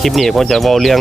คลิปนี้ผมจะเว้าเรื่อง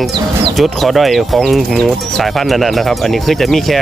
จุดขอด้อยของหมูสายพันธุ์นั้นๆนะครับ อันนี้คือจะมีแค่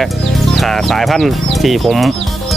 หาสายพันธุ์ที่ผม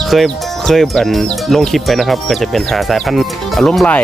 เคยเคยอันลงคลิปไปนะครับ ก็จะเป็นหาสายพันธุ์อารมณ์ไล่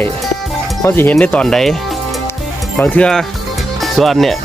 เพราะจะเห็นได้ตอนใดบางเทื่อส่วนเนี่ย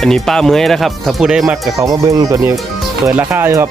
อันนี้ป้าเมอยนะครับ ถ้าผู้ได้มักกับเขามาเบิ้งตัวนี้เปิดราคาอยู่ครับ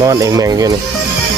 นอนเองแมงอยู่นี่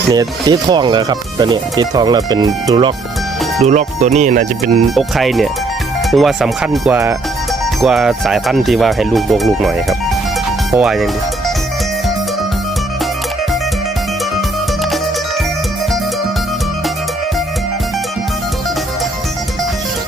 นี่ติดทองแล้วครับตัวนี้ติดทองแล้วเป็นดูล็อกดูล็อกตัวนี้น่าจะเป็นอกไข่เนี่ย ผมว่าสำคัญกว่ากว่าสายพันธุ์ที่ว่าให้ลูกบกลูกหน่อยครับ เพราะว่าอย่างนี้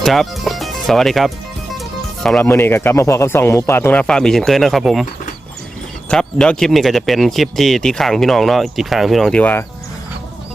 ครับ สวัสดีครับสำหรับมือนี้ก็กลับมาพอกับสองหมูป่าตรงหน้าฟาร์มอีกเช่นเคยนะครับผมครับเดี๋ยวคลิปนี้ก็จะเป็นคลิปที่ติดข้างพี่น้องเนาะติดข้างพี่น้องที่ว่า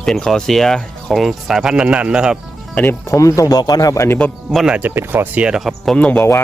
เป็นข้อเสียของสายพันธุ์นั้นๆนะครับ อันนี้ผมต้องบอกก่อนครับ อันนี้บ่บ่น่าจะเป็นข้อเสียหรอกครับ ผมต้องบอกว่า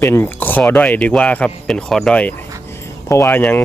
เป็นข้อด้อยดีกว่าครับ เป็นข้อด้อย เพราะว่าอย่าง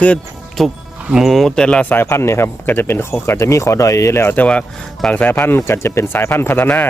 คือทุกหมูแต่ละสายพันธุ์เนี่ยครับก็จะเป็นก็จะมีข้อด้อยอยู่แล้ว แต่ว่าบางสายพันธุ์ก็จะเป็นสายพันธุ์พัฒนา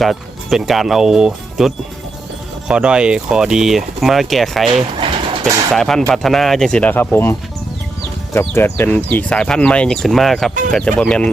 ก็เป็นการเอาจุดข้อด้อยข้อดีมาแก้ไขเป็นสายพันธุ์พัฒนาจังสินะครับ ผมกับเกิดเป็นอีกสายพันธุ์ใหม่ขึ้นมาครับก็จะบ่แม่น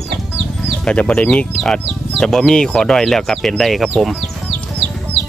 ก็จะบ่ได้มีอาจ จะบ่มีขอด้อยแล้วก็เป็นได้ครับผม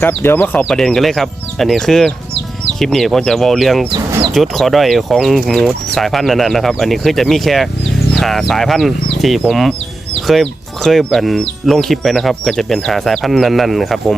ครับเดี๋ยวมาเข้าประเด็นกันเลยครับ อันนี้คือคลิปนี้ผมจะเว้าเรื่องจุดขอด้อยของหมูสายพันธุ์นั้นๆนะครับ อันนี้คือจะมีแค่หาสายพันธุ์ที่ผมเคยเคยอันลงคลิปไปนะครับ ก็จะเป็นหาสายพันธุ์นั้นๆนะครับผม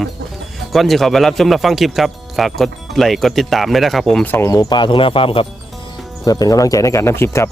ก่อนที่เขาไปรับชมรับฟังคลิปครับฝากกดไลค์กดติดตามด้วยนะครับผมส่องหมูปลาทุ่งหน้าฟาร์มครับเพื่อเป็นกำลังใจในการทำคลิปครับ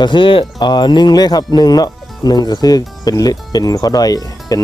ก็คือเอ่อหนึ่งเลยครับหนึ่งเนาะ หนึ่งก็คือเป็นเป็นข้อด้อยเป็น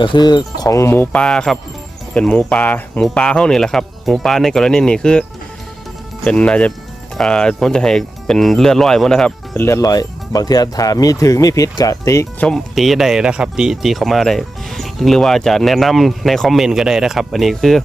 ก็คือของหมูป่าครับ เป็นหมูป่าหมูป่าเฮานี่แหละครับหมูป่าในกรณีนี้คือ เป็นน่าจะอ่าผมจะให้เป็นเลือดลอยหมดนะครับ เป็นเลือดลอย บางทีถ้ามีถึงมีพิษก็ตีชมตีได้นะครับตีตีเข้ามาได้หรือว่าจะแนะนำในคอมเมนต์ก็ได้นะครับ อันนี้คือ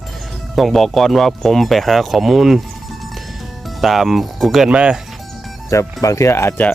ต้องบอกก่อนว่าผมไปหาข้อมูลตาม Google มาจะบางทีอาจจะ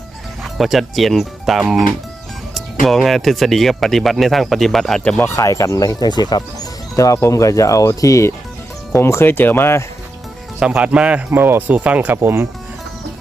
ว่าชัดเจนตามบอกไงทฤษฎีกับปฏิบัติในทางปฏิบัติอาจจะบ่คล้ายกันนะจังซี่ครับ แต่ว่าผมก็จะเอาที่ผมเคยเจอมาสัมผัสมามาบอกสู่ฟังครับ ผม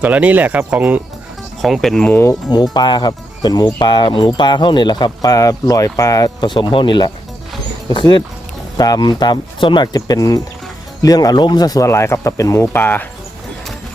กรณีแรกครับของของเป็นหมูหมูปลาครับ เป็นหมูปลาหมูปลาเท่านี่แหละครับปลาลอยปลาผสมเท่านี่แหละก็คือตามตามส่วนมากจะเป็นเรื่องอารมณ์ซะส่วนหลายครับแต่เป็นหมูปลา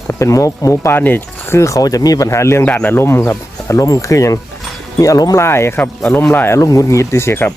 ถ้าเป็นหมูหมูปลาเนี่ย คือเขาจะมีปัญหาเรื่องด้านอารมณ์ครับ อารมณ์คืออย่างมีอารมณ์ร้ายครับ อารมณ์ร้ายอารมณ์งุดหงิดดิเสียครับ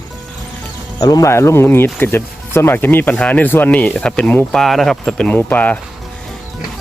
อารมณ์ร้ายอารมณ์งุดหงิดก็จะส่วนมากจะมีปัญหาในส่วนนี้ถ้าเป็นหมูป่านะครับถ้าเป็นหมูป่า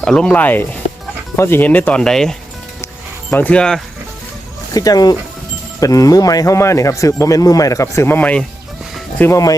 อารมณ์ร้ายเพราะจะเห็นได้ตอนใดบางเทื่อคือจังเป็นมือใหม่เข้ามาเนี่ยครับซื้อบ่แม่นมือใหม่นะครับซื้อมาใหม่ซื้อมาใหม่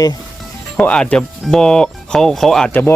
เขาอาจจะบ่เขาเขาอาจจะบ่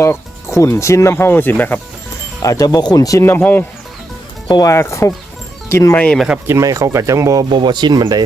ขุนชิ้นน้ำเฮาสิแม่ครับ อาจจะบ่ขุนชิ้นน้ำเฮา เพราะว่าเขากินไม่ไหมครับ กินไม่เขาก็จังบ่บ่บ่ชินมันใด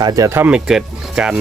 อาจจะทำให้เกิดการ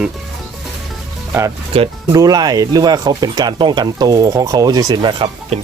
อาจเกิดดูไล่หรือว่าเขาเป็นการป้องกันโตของเขาจริงๆนะครับ เป็น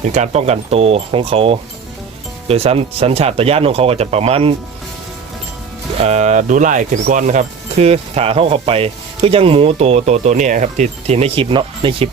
เป็นการป้องกันโตของเขา โดยสัญสัญชาตญาณของเขาก็จะประมาณอ่าดูไล่ขึ้นก่อนนะครับ คือถ้าเข้าเข้าไปคือยังหมูตัวตัวตัวเนี่ยครับที่ที่ในคลิปเนาะในคลิป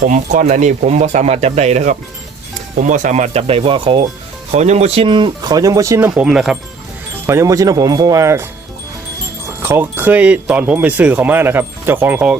ผมก้อนนั้นนี่ผมบ่สามารถจับได้นะครับ ผมบ่สามารถจับได้เพราะว่าเขา เขายังบ่ชินเขายังบ่ชินน้ำผมนะครับ เขายังบ่ชินน้ำผม เพราะว่าเขาเคยตอนผมไปซื้อเขามานะครับ เจ้าของเขา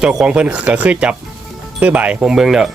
เจ้าของเพิ่นก็เคยจับเคยบ่ายผมเบิ่งแล้ว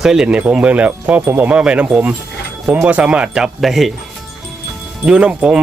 เคยเล่นในผมเบิ่งแล้วพอผมออกมาไว้น้ำผม ผมบ่สามารถจับได้อยู่น้ำผม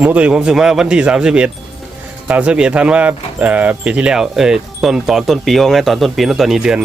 หมูตัวนี้ผมซื้อมาวันที่31 31ธันวาเอ่อปีที่แล้วเอ้ยต้นตอนต้นปีว่าไงตอนต้นปีแล้วตอนนี้เดือน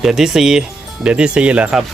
เดือนที่สี่เดือนที่สี่แหละครับ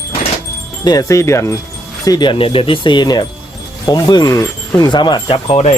เนี่ยสี่เดือน สี่เดือนเนี่ยเดือนที่สี่เนี่ย ผมเพิ่งเพิ่งสามารถจับเขาได้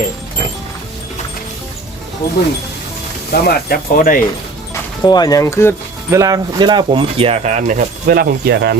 ผมเพิ่งสามารถจับเขาได้ เพราะว่าอย่างคือเวลาเวลาผมเกลี่ยอาหารเนะครับ เวลาผมเกลี่ยอาหาร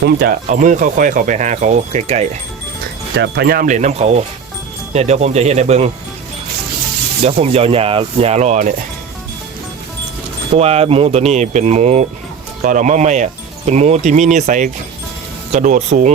ผมจะเอามือค่อยๆเข้าไปหาเขาใกล้ๆจะพยายามเล่นน้ำเขาเนี่ยเดี๋ยวผมจะเห็นในเบิงเดี๋ยวผมจะเอาหญ้าหญ้ารอเนี่ยเพราะว่าหมูตัวนี้เป็นหมูตอนออกมาใหม่อะเป็นหมูที่มีนิสัยกระโดดสูง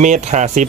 เมตรห้าสิบ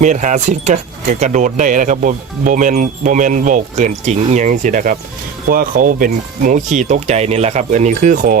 เมตรห้าสิบก็กระโดดได้นะครับโบโบแมนโบแมนบอกเกินจริงอย่างนี้สินะครับ เพราะว่าเขาเป็นหมูขี่ตกใจนี่แหละครับ อันนี้คือขอ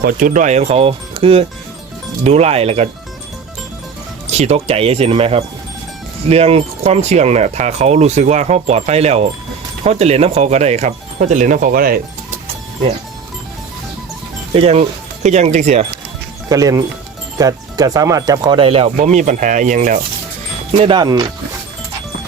ขอจุดด้อยของเขาคือดูไล่แล้วก็ขี่ตกใจใช่ไหมครับ เรื่องความเชื่องน่ะถ้าเขารู้สึกว่าเขาปลอดภัยแล้วเขาจะเล่นน้ำเขาก็ได้ครับเขาจะเล่นน้ำเขาก็ได้ เนี่ยคือยังคือยังจังเสียก็เรียนก็ ก็สามารถจับเขาได้แล้วบ่มีปัญหาอหยังแล้ว ในด้าน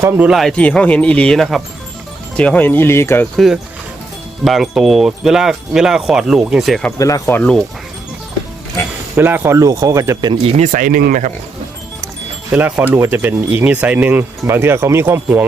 ความดูลายที่เขาเห็นอีหลีนะครับที่เขาเห็นอีหลีก็คือบางตัวเวลาเวลาขอดลูกจังเสียครับ เวลาขอดลูก เวลาขอดลูกเขาก็จะเป็นอีกนิสัยหนึ่งไหมครับ เวลาขอดลูกก็จะเป็นอีกนิสัยหนึ่งบางทีเขามีความหวง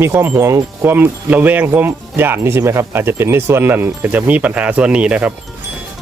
มีความหวงความระแวงความหยานนี่ใช่ไหมครับอาจจะเป็นในส่วนนั้นก็จะมีปัญหาส่วนนี้นะครับ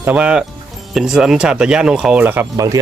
แต่ว่า เป็นสัญชาตญาณของเขาแหละครับ บางที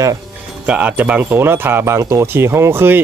ก็อาจจะบางตัวเนาะถ้าบางตัวที่เขาเคย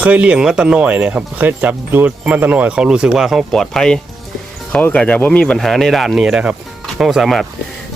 เคยเลี้ยงมาตะน้อยเนี่ยครับเคยจับดูมาตะน้อยเขารู้สึกว่าเขาปลอดภัยเขาก็จะว่ามีปัญหาในด้านนี้นะครับเขาสามารถ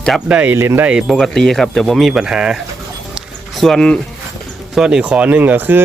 จับได้เล่นได้ปกติครับจะว่ามีปัญหา ส่วนส่วนอีกข้อหนึ่งก็คือ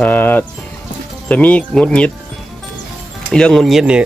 อจะมีงุดหงิดเรื่องงุดหงิดเนี่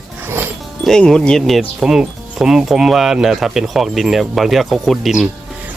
ไอ้งุดหงิดเนี่ยผม ผมผมว่านะถ้าเป็นคอกดินเนี่ยบางทีเขาขุดดิน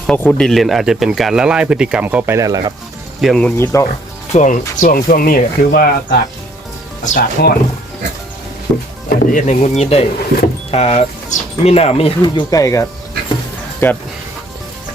เขาขุดดินเรียนอาจจะเป็นการละลายพฤติกรรมเข้าไปนั่นแหละครับ เรื่องงุดหงิดเนาะช่วงช่วงช่วงนี้คือว่าอากาศอากาศร้อนอาจจะเฮ็ดในงุดหงิดได้ถ้ามีน้ำมีหยังอยู่ใกล้กับกับ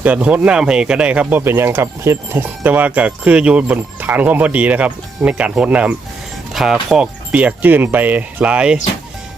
กับหดน้ำให้ก็ได้ครับว่าเป็นยังครับเฮ็ดแต่ว่าก็คืออยู่บนฐานความพอดีนะครับ ในการหดน้ำถ้าคอกเปียกจื้นไปหลาย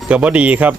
ก็บ่ดีครับ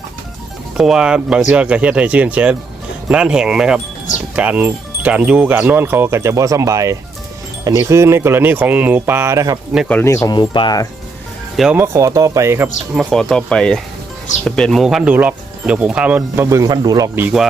เพราะว่าบางเทื่อก็เฮ็ดให้ชื้นแฉะน่านแห้งไหมครับ การการอยู่การนอนเขาก็จะบ่สำบาย อันนี้คือในกรณีของหมูปลานะครับ ในกรณีของหมูปลาเดี๋ยวมาขอต่อไปครับ มาขอต่อไป จะเป็นหมูพันธุ์ดูล็อกเดี๋ยวผมพามามาบึงพันธุ์ดูล็อกดีกว่า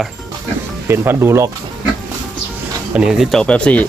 เป็นพันธุ์ดูล็อก อันนี้คือเจ้าแป๊บซี่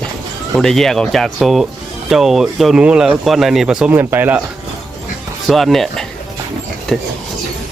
ผมได้แยกออกจากตัวเจ้าเจ้าหนูแล้วก้อนอันนี้ผสมกันไปแล้วส่วนเนี่ย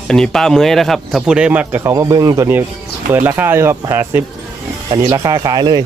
อันนี้ป้าเมยนะครับ ถ้าผู้ได้มักกับเขามาเบิ้งตัวนี้เปิดราคาอยู่ครับหาซิอันนี้ราคาขายเลย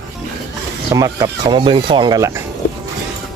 ถ้ามักกับเขามาเบิ้งทองกันละ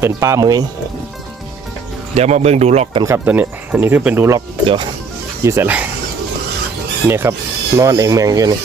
เป็นป้าเมยเดี๋ยวมาเบิ้งดูล็อกกันครับตัวนี้ อันนี้คือเป็นดูล็อกเดี๋ยวยี่เสร็จละเนี่ยครับนอนเองแมงอยู่นี่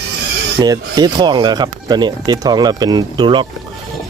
เนี่ยติดทองแล้วครับตัวนี้ติดทองแล้วเป็นดูล็อก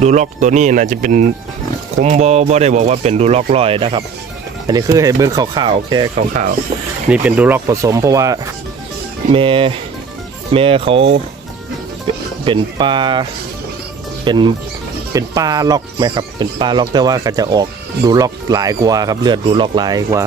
ดูล็อกตัวนี้นะจะเป็นผมบอบอได้บอกว่าเป็นดูล็อกลอยนะครับ อันนี้คือให้เบิ้งขาวๆแค่ขาวๆนี่เป็นดูล็อกผสม เพราะว่าแม่แม่เขาเป็นปลาเป็นเป็นปลาล็อกไหมครับ เป็นปลาล็อกแต่ว่าก็จะออกดูล็อกหลายกว่าครับเลือดดูล็อกหลายกว่า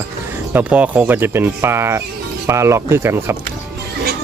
แล้วพ่อเขาก็จะเป็นปลาปลาล็อกคือกันครับ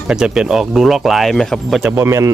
ก็จะเป็นออกดูล็อกหลายไหมครับจะบ่แมน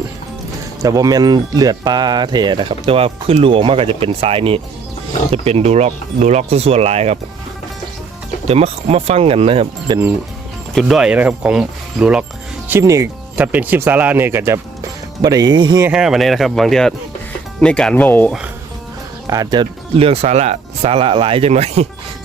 จะบ่แมนเลือดปลาเทนะครับ แต่ว่าขึ้นรูออกมาก็จะเป็นสายนี้จะเป็นดูล็อกดูล็อกส่วนหลายครับ เดี๋ยวมามาฟังกันนะครับ เป็นจุดด้อยนะครับของดูล็อกคลิปนี้ถ้าเป็นคลิปสาระเนี่ยก็จะบ่ได้เฮี้ยห้ามาเนี่ยนะครับ บางทีในการเว้าอาจจะเรื่องสาระสาระหลายจังหน่อย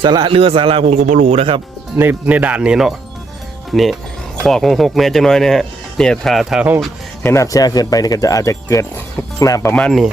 สาระหรือว่าสาระผมก็บ่รู้นะครับ ในในด่านนี้เนาะนี่ขอของหกเนี่ยจังหน่อยนะฮะเนี่ยถ้าถ้าเขาให้น้ำแช่เกินไปเนี่ยก็จะอาจจะเกิดน้ำประมาณนี้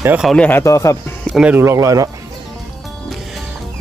เดี๋ยวเขาเนี่ยหาต่อครับในดูล็อกลอยเนาะ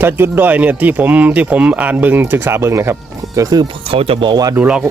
ถ้าจุดด้อยเนี่ยที่ผมที่ผมอ่านเบิงศึกษาเบิงนะครับ ก็คือเขาจะบอกว่าดูล็อก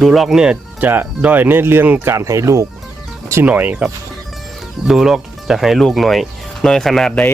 ดูล็อกเนี่ยจะด้อยในเรื่องการให้ลูกที่หน่อยครับ ดูล็อกจะให้ลูกหน่อยหน่อยขนาดใด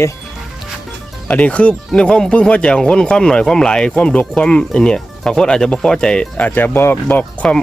อันนี้คือในความพึ่งพอใจของคนความหน่อยความหลายความดกความไอเนี่ยบางคนอาจจะบ่พอใจอาจจะบ่บอกความ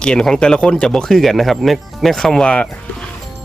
เกณฑ์ของแต่ละคนจะบ่คือกันนะครับในในคำว่า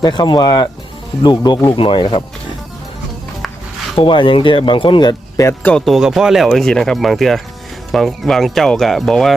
ในคำว่าลูกดกลูกหน่อยนะครับ เพราะว่าอย่างเดียวบางคนก็แปดเก้าตัวก็พอแล้วจังซี่นะครับบางเทือบางบางเจ้าก็บอกว่า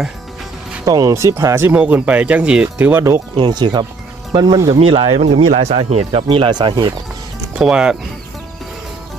ต้องสิบหาสิบหกขึ้นไปจังสิถือว่าดกจังซี่ครับ มันมันก็มีหลายมันก็มีหลายสาเหตุครับมีหลายสาเหตุ เพราะว่า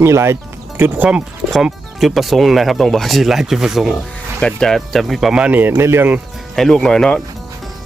มีหลายจุดความความจุดประสงค์นะครับต้องบอกที่หลายจุดประสงค์ก็จะจะมีประมาณนี้ในเรื่องให้ลูกหน่อยเนาะ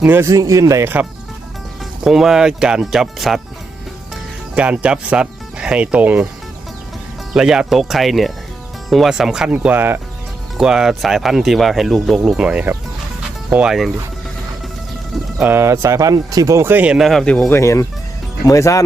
เนื้อสิ่งอื่นใดครับผมว่าการจับสัตว์ การจับสัตว์ให้ตรง ระยะโตกไข่เนี่ยผมว่าสำคัญกว่ากว่าสายพันธุ์ที่ว่าให้ลูกดกลูกหน่อยครับ เพราะว่าอย่างนี้สายพันธุ์ที่ผมเคยเห็นนะครับ ที่ผมเคยเห็นเมยสั้น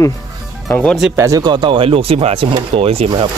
บางคนสิบแปดสิบเก้าโตวให้ลูกสิบห้าสิบหกโตวจังซี่ไหมครับ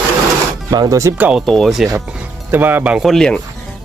บางตัวสิบเก้าโตวจังซี่ครับ แต่ว่าบางคนเลี้ยง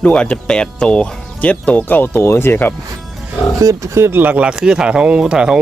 ลูกอาจจะแปดโตวเจ็ดตัวเก้าตัวจังซี่ครับ คือคือหลักๆ คือถ้าเขาถ้าเขา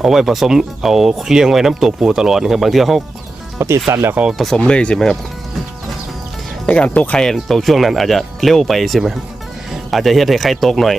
เอาไว้ผสมเอาเลี้ยงไว้น้ำตัวปูตลอดนะครับบางทีเขา เขาติดสัตว์แล้วเขาผสมเลยใช่ไหมครับในการตกไข่ตกช่วงนั้นอาจจะเร็วไปใช่ไหมอาจจะเฮ็ดให้ไข่ตกหน่อย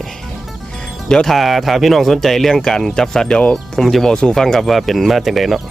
เดี๋ยวถ้าถ้าพี่น้องสนใจเรื่องการจับสัตว์เดี๋ยวผมจะบอกสู่ฟังครับว่าเป็นมาจากไหนเนาะ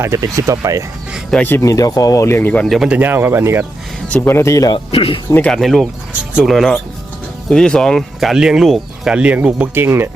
อาจจะเป็นคลิปต่อไปเดี๋ยวคลิปนี้เดี๋ยวขอบอกเรื่องนี้ก่อนเดี๋ยวมันจะยาวครับอันนี้กันสิบกว่านาทีแล้วในการให้ลูกลูกน้อยเนาะตัวที่สองการเลี้ยงลูก การเลี้ยงลูกบ่เก่งเนี่ย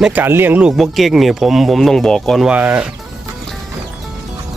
ในการเลี้ยงลูกบ่เก่งเนี่ยผมผมต้องบอกก่อนว่า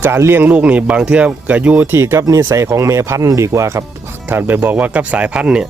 การเลี้ยงลูกนี่บางเทื่อก็อยู่ที่กับนิสัยของแม่พันธุ์ดีกว่าครับท่านไปบอกว่ากับสายพันธุ์เนี่ย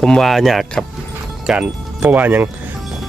ผมว่ายากครับ การเพราะว่าหยัง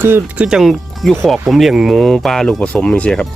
คือคือจังอยู่ขอกผมเลี้ยงหมูปลาลูกผสมนี่สิครับ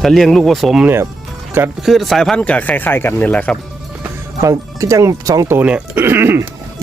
ถ้าเลี้ยงลูกผสมเนี่ยก็คือสายพันธุ์ก็คล้ายๆกันนี่แหละครับบางคือจังสองตัวเนี่ย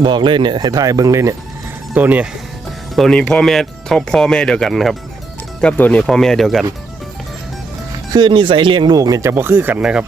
บอกเลยเนี่ยให้ทายเบิ้งเลยเนี่ย ตัวเนี่ยตัวนี้พ่อแม่ทอพ่อแม่เดียวกันนะครับ กับตัวนี้พ่อแม่เดียวกัน คือนิสัยเลี้ยงลูกเนี่ยจะบ่คือกันนะครับ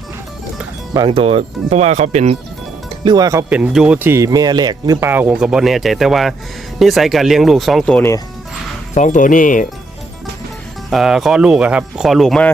บางตัวเพราะว่าเขาเป็นหรือว่าเขาเป็นโยที่แม่แรกหรือเปล่าผมก็บ่แน่ใจแต่ว่านิสัยการเลี้ยงลูกสองตัวเนี่ยสองตัวนี่คลอดลูกอะครับคลอดลูกมา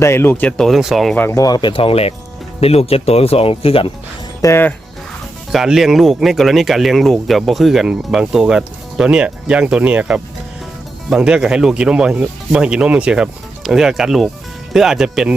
ได้ลูกเจ็ดตัวทั้งสองฟังเพราะว่าเป็นทองแหลกได้ลูกเจ็ดตัวทั้งสองคือกัน แต่การเลี้ยงลูกในกรณีการเลี้ยงลูกจะบ่คือกันบางตัวกับตัวเนี้ยย่างตัวเนี้ยครับ บางเทื่อก็ให้ลูกกินนมบ่ให้บ่ให้กินนมมึงเสียครับบางเทื่อกกัดลูก หรืออาจจะเป็น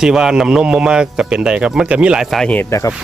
ที่ว่านำนมบ่มากก็เป็นได้ครับ มันก็มีหลายสาเหตุนะครับ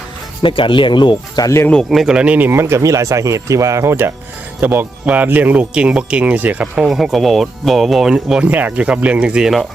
ในการเลี้ยงลูกการเลี้ยงลูกในกรณีนี้มันก็มีหลายสาเหตุที่ว่าเขาจะจะบอกว่าเลี้ยงลูกเก่งบ่เก่งจังซี่ครับเขาเขาก็บ่บ่บ่บ่ยากอยู่ครับเรื่องจังซี่เนาะ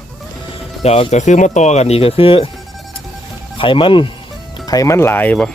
เดี๋ยวก็คือมาต่อกันอีกก็คือ ไขมันไขมันหลายบ่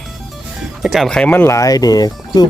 ในการไขมันหลายนี่คือ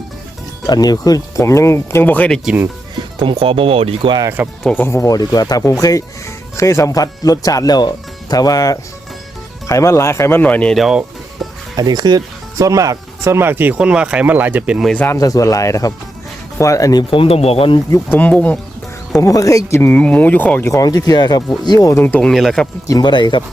อันนี้คือผมยังยังบ่เคยได้กิน ผมขอบ่บอกดีกว่าครับผมขอบ่บอกดีกว่า ถ้าผมเคย เคยสัมผัสรสชาติแล้วถ้าว่าไขมันหลายไขมันหน่อยนี่เดี๋ยว อันนี้คือส่วนมากส่วนมากที่คนว่าไขมันหลายจะเป็นเมยซ่านซะส่วนหลายนะครับเพราะอันนี้ผมต้องบอกว่ายุคผมผมผมบ่เคยกินหมูอยู่ของอยู่ของจักเทื่อครับอีโอตรงๆนี่แหละครับ กินบ่ได้ครับ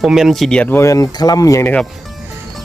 ผมแมนขี้เดียดบ่แมนคล่ำอย่างนี้ครับ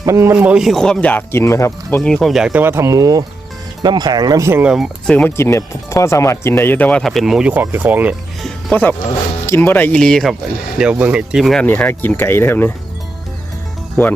มันมันบ่มีความอยากกินนะครับบ่มีความอยากแต่ว่าทำหมู น้ำหางน้ำเฮียงซื้อมากินเนี่ยพ่อสามารถกินได้อยู่แต่ว่าถ้าเป็นหมูอยู่ขอกอยู่ของเนี่ยพ่อสับกินบ่ได้อีหลีครับ เดี๋ยวเบิ่งให้ทีมงานนี่หากินไก่นะครับนี่ทวน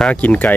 หากินไก่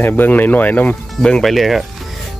ให้เบิ่งหน่อยๆน้ำเบิ่งไปเลยครับ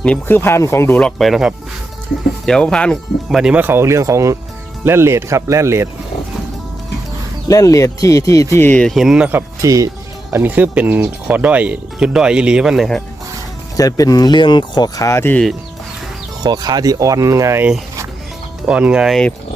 นี่คือพันของดูล็อกไปนะครับ เดี๋ยวพันธุ์บัดนี้มาเขาเรื่องของแล่นเลดครับแล่นเลดแล่นเลดที่ที่ที่เห็นนะครับที่อันนี้คือเป็นขอด้อยจุดด้อยอีหลีมันนะฮะ จะเป็นเรื่องขอขาที่ขอขาที่อ่อนไงอ่อนไง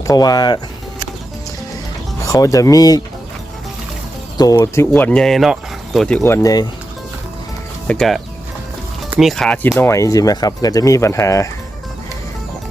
เพราะว่า เขาจะมีตัวที่อ้วนใหญ่เนาะตัวที่อ้วนใหญ่แล้วก็มีขาที่น้อยใช่ไหมครับ ก็จะมีปัญหา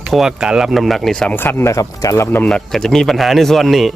เพราะว่าการรับน้ำหนักนี่สำคัญนะครับ การรับน้ำหนักก็จะมีปัญหาในส่วนนี้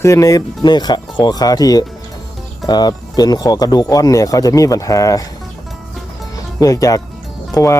คือในในขาคอขาที่เอ่อเป็นขอกระดูกอ่อนเนี่ยเขาจะมีปัญหา เนื่องจากเพราะว่า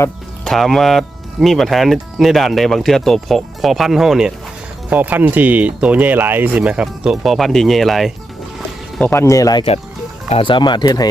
ถามว่ามีปัญหาในในด้านใดบางเทือตัวพอพอพันธุ์เฮาเนี่ย พอพันธุ์ที่ตัวใหญ่หลายสิไหมครับตัวพอพันธุ์ที่ใหญ่หลายพอพันธุ์ใหญ่หลายกัดอาจสามารถเทศให้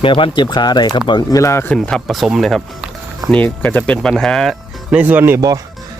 แม่พันธุ์เจ็บขาได้ครับ เวลาขึ้นทับผสมนะครับ นี่ก็จะเป็นปัญหาในส่วนนี้บ่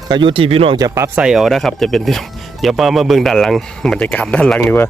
ก็อยู่ที่พี่น้องจะปรับใส่เอานะครับ จะเป็นพี่น้องเดี๋ยวมามาเบิ่งด้านหลังบรรยากาศด้านหลังดีกว่า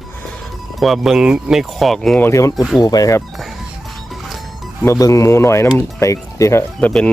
ว่าเบิ่งในคอกงูบางทีมันอุดอูไปครับ มาเบิงหมูหน่อยน้ำไปดีครับจะเป็น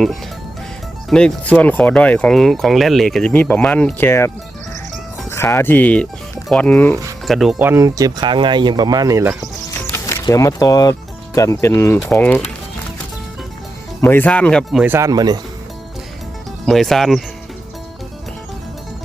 ในส่วนคอด้อยของของแรดเหล็กก็จะมีประมาณแค่ขาที่อ่อนกระดูกอ่อนเจ็บขาง่ายอย่างประมาณนี้แหละครับ เดี๋ยวมาต่อกันเป็นของเหมยซ่านครับเหมยซ่านมานี่เหมยซ่าน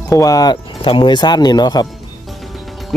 เพราะว่าถ้ามือสั้นนี่เนาะครับ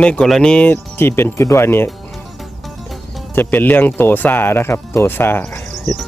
ในกรณีที่เป็นจุดด้อยเนี่ย จะเป็นเรื่องโตซ่านะครับ โตซ่า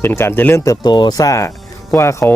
เป็นการจะเรื่องเติบโตซ่า เพราะว่าเขา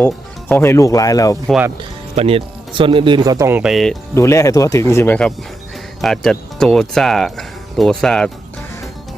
เขาให้ลูกหลายแล้ว เพราะว่าตอนนี้ส่วนอื่นๆเขาต้องไปดูแลให้ทั่วถึงใช่ไหมครับ อาจจะโตซ่า โตซ่า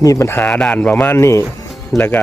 มีปัญหาด่านประมาณนี้ แล้วก็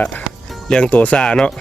เรื่องโตซ่าเนาะ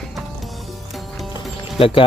แล้วก็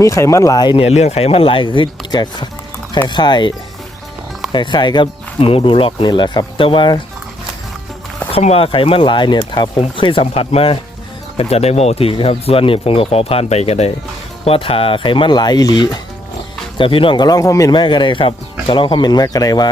มีไขมันหลายเนี่ยเรื่องไขมันหลายก็คือกับคล้ายๆคล้ายๆกับหมูดูล็อกนี่แหละครับ แต่ว่า คำว่าไขมันหลายเนี่ยถ้าผมเคยสัมผัสมาก็จะได้เว้าถือครับ ส่วนนี้ผมก็ขอผ่านไปก็ได้ว่าถ้าไขมันหลายอีหลีกับพี่น้องก็ลองคอมเมนต์แม่ก็ได้ครับก็ลองคอมเมนต์แม่ก็ได้ว่า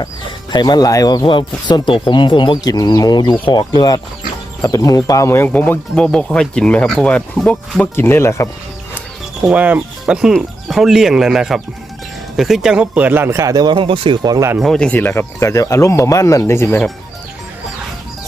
ไขมันหลายว่าเพราะส่วนตัวผมผมบ่กินหมูอยู่คอกหรือว่าถ้าเป็นหมูปลาหมูยังผมบ่บ่บ่ค่อยกินไหมครับเพราะว่าบ่บ่กินเลยแหละครับ เพราะว่ามันเฮาเลี้ยงแล้วนะครับก็คือจังเขาเปิดร้านค้าแต่ว่าเขาบ่ซื้อของร้านเขาจังซี่แหละครับก็จะอารมณ์ประมาณนั้นจังไหมครับ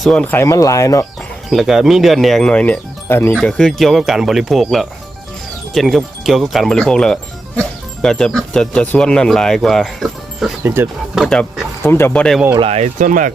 ส่วนไขมันหลายเนาะแล้วก็มีเดือนแดงหน่อยเนี่ย อันนี้ก็คือเกี่ยวกับการบริโภคแล้วเกี่ยวกับเกี่ยวกับการบริโภคแล้วก็จะจะจะส่วนนั่นหลายกว่านี่จะก็จะผมจะบ่ได้เว้าหลาย ส่วนมาก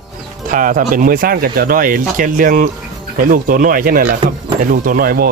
ถ้าถ้าเป็นมือสร้างก็จะด้อยแค่เรื่องให้ลูกตัวน้อยแค่นั้นแหละครับให้ลูกตัวน้อยเว้า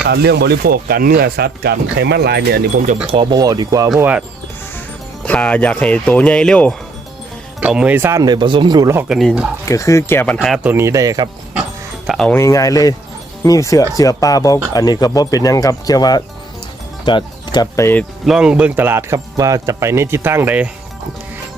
ถ้าเรื่องบริโภคการเนื้อสัตว์การไขมันหลายเนี่ยอันนี้ผมจะขอบ่เว้าดีกว่าเพราะว่าถ้าอยากให้โตใหญ่เร็ว เอาเมยสั้นเลยผสมดูลอกกันนี่ก็คือแก้ปัญหาตัวนี้ได้ครับ ถ้าเอาง่ายๆเลย มีเสือเสือปลาบอกอันนี้ก็บ่เป็นยังครับแค่อว่าจะจะไปล่องเบิ่งตลาดครับว่าจะไปในทิศทางใด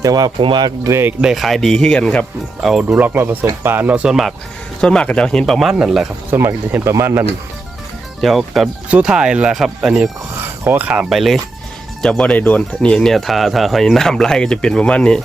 แต่ว่าผมว่าได้ได้ขายดีขึ้นกันครับ เอาดูล็อกมาผสมปลาเนาะส่วนมาก ส่วนมากก็จะเห็นประมาณนั้นแหละครับ ส่วนมากจะเห็นประมาณนั้น เดี๋ยวกับสุดท้ายละครับ อันนี้ขอขามไปเลย จะบ่าได้โดนนี่เนี่ยถ้าถ้าให้น้ำไหลก็จะเป็นประมาณนี้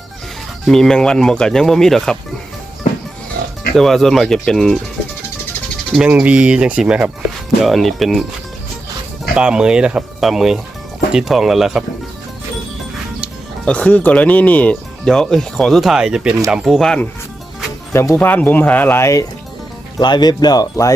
มีแมงวันมอกัดยังบ่มีดอกครับ แต่ว่าส่วนมากจะเป็นแมงวีจังสิไหมครับเดี๋ยวอันนี้เป็นปลาเมยนะครับปลาเมยจิตทองแล้วล่ะครับก็คือกรณีนี่เดี๋ยวเอ้ยขอสุดท้ายจะเป็นดำผู้พันดำผู้พันผมหาหลายหลายเว็บแล้วหลาย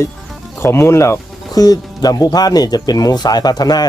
ข้อมูลแล้วคือดำผู้พันนี่จะเป็นหมูสายพัฒนา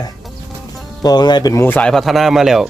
บอกง่ายเป็นหมูสายพัฒนามาแล้ว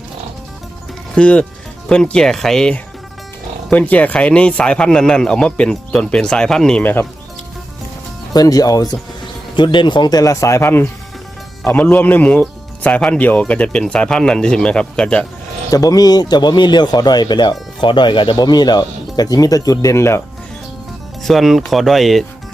คือเพื่อนแก้ไข เพื่อนแก้ไขในสายพันธุ์นั้นๆเอามาเป็นจนเป็นสายพันธุ์นี้ไหมครับ เพื่อนที่เอาจุดเด่นของแต่ละสายพันธุ์ เอามารวมในหมูสายพันธุ์เดียวก็จะเป็นสายพันธุ์นั้นใช่ไหมครับ ก็จะจะบ่มีจะบ่มีเรื่องขอด้อยไปแล้ว ขอด้อยก็จะบ่มีแล้วก็จะมีแต่จุดเด่นแล้ว ส่วนขอด้อย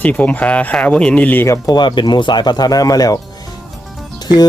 ที่ผมหาหาบ่เห็นอีหลีครับเพราะว่าเป็นหมูสายพัฒนามาแล้ว คือ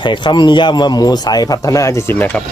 ให้คำนิยามว่าหมูสายพัฒนาจังซี่ไหมครับ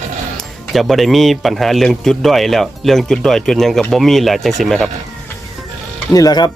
จะบ่ได้มีปัญหาเรื่องจุดด้อยแล้ว เรื่องจุดด้อยจุดยังกับบ่มีแหละจังซี่แหมครับ นี่แหละครับ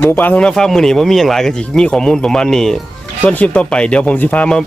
หมูป่าทองน้ำฟ้ามือนี้บ่มีหยังหลายก็สิมีข้อมูลประมาณนี้ส่วนคลิปต่อไปเดี๋ยวผมสิพามา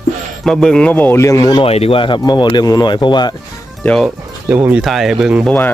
มาเบิ่งมาเว้าเรื่องหมูหน่อยดีกว่าครับมาเว้าเรื่องหมูหน่อยเพราะว่าเดี๋ยวเดี๋ยวผมสิถ่ายให้เบิ่งเพราะว่า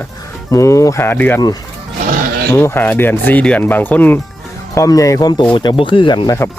หมูหาเดือน หมูหาเดือน4เดือนบางคนความใหญ่ความโตจะบ่คือกันนะครับ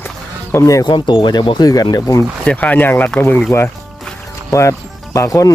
ความใหญ่ความโตก็จะบ่คือกันเดี๋ยวผมจะพาย่างลัดมาเบิ่งดีกว่าว่าบางคน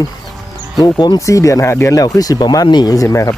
หมูผมสี่เดือนหาเดือนแล้วคือสิประมาณนี้ใช่ไหมครับ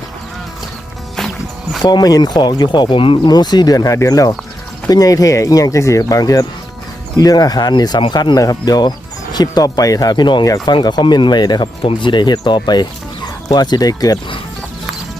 พองไมาเห็นขอกอยู่ขอกผมมูสี่เดือนหาเดือนแล้ว เป็นไงแท้อีหยังจังสิบางเทื่อเรื่องอาหารนี่สำคัญนะครับ เดี๋ยวคลิปต่อไปถ้าพี่น้องอยากฟังก็คอมเมนต์ไว้นะครับ ผมสิได้เฮ็ดต่อไปว่าสิได้เกิด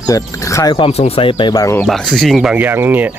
เกิดคลายความสงสัยไปบางบางสิ่งบางอย่างเนี่ย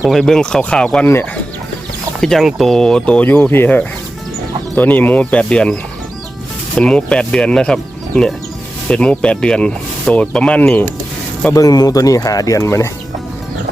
ผมให้เบิ่งข่าวๆก่อนเนี่ยคือจังโตโตอยู่พี่ฮะตัวนี้มูแปดเดือน เป็นมูแปดเดือนนะครับ เนี่ย เป็นหมูแปดเดือนโตประมาณนี้มาเบิ้งหมูตัวนี้หาเดือนมาเนี่ย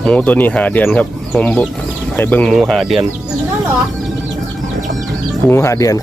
หมูตัวนี้หาเดือนครับ ผมบ่ให้เบิ้งหมูหาเดือนถึงแล้วเหรอหมูหาเดือน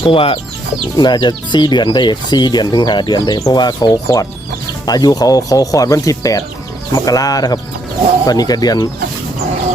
เพราะว่าน่าจะสี่เดือนได้สี่เดือนถึงหาเดือนได้ เพราะว่าเขาคลอด อายุเขาเขาคลอดวันที่แปดมกรานะครับ ตอนนี้ก็เดือน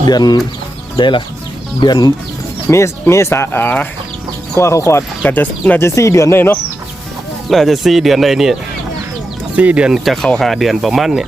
เดือนได้ละเดือนเมษเมษาอ่าเพราะว่าเขาคลอดก็จะน่าจะสี่เดือนได้เนาะ น่าจะสี่เดือนได้เนี่ยสี่เดือนจะเข้าหาเดือนประมาณเนี่ย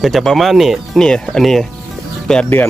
ก็จะประมาณนี่นี่อันนี้แปดเดือน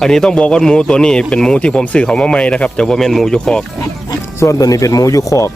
อันนี้ต้องบอกว่าหมูตัวนี้เป็นหมูที่ผมซื้อเขามาใหม่นะครับจะว่าแม่นหมูยูคอก ส่วนตัวนี้เป็นหมูยูคอก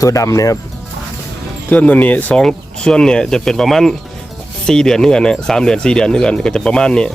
ตัวดำเนี่ยครับส่วนตัวนี้สองส่วนเนี่ยจะเป็นประมาณสี่เดือนนี่กันเนี่ยสามเดือนสี่เดือนนี่กันก็จะประมาณนี้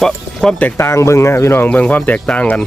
ก็ความแตกต่างเบิ่งนะพี่น้องเบิ่งความแตกต่างกัน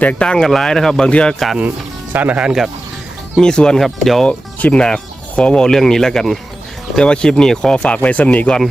แตกต่างกันหลายนะครับ บางทีก็การสร้างอาหารกับ มีส่วนครับ เดี๋ยวคลิปหน้าขอวอาเรื่องนี้แล้วกัน แต่ว่าคลิปนี้ขอฝากไว้สำนีก่อน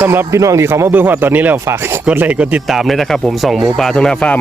สำหรับพี่น้องที่เขามาเบิ่งฮอดตอนนี้แล้วฝากกดไลค์กดติดตามเลยนะครับผมส่องหมูปลาทุ่งนาฟาร์ม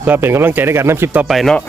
เพื่อเป็นกำลังใจในการนำคลิปต่อไปเนาะ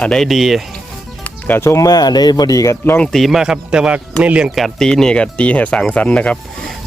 อันใดดีก็ชมมาอันใดบ่ดีก็ลองตีมากครับ แต่ว่าในเรื่องการตีนี่ก็ตีให้สั่งสรรค์นะครับ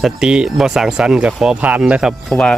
ถ้าตีบ่สั่งสรรค์ก็ขอพันนะครับ เพราะว่า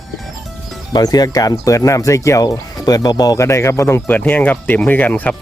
บางทีการเปิดน้ำใส่แก้วเปิดเบาๆก็ได้ครับบ่ต้องเปิดแห้งครับเต็มให้กันครับ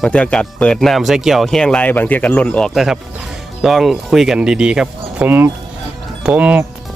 บางเทีอากาศเปิดน้ำใส่แก้วแห้งไรบางเทีก็ล่นออกนะครับต้องคุยกันดีๆครับ ผมผม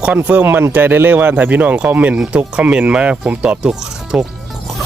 คอนเฟิร์มมั่นใจได้เลยว่าถ้าพี่น้องคอมเมนต์ทุกคอมเมนต์มาผมตอบทุกทุก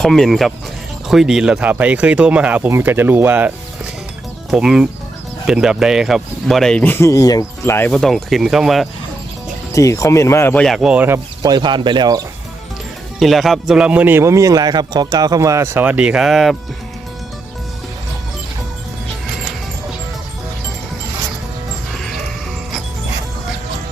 คอมเมนต์ครับคุยดีแล้วถ้าใครเคยโทรมาหาผมก็จะรู้ว่า ผมเป็นแบบใดครับบ่ได้มีอย่างหลายบ่ต้องขึ้นเข้ามาที่คอมเมนต์มาบ่อยากเว้านะครับปล่อยผ่านไปแล้ว นี่แหละครับสำหรับมื้อนี้บ่มีหยังหลายครับ ขอกล่าวเข้ามาสวัสดีครับ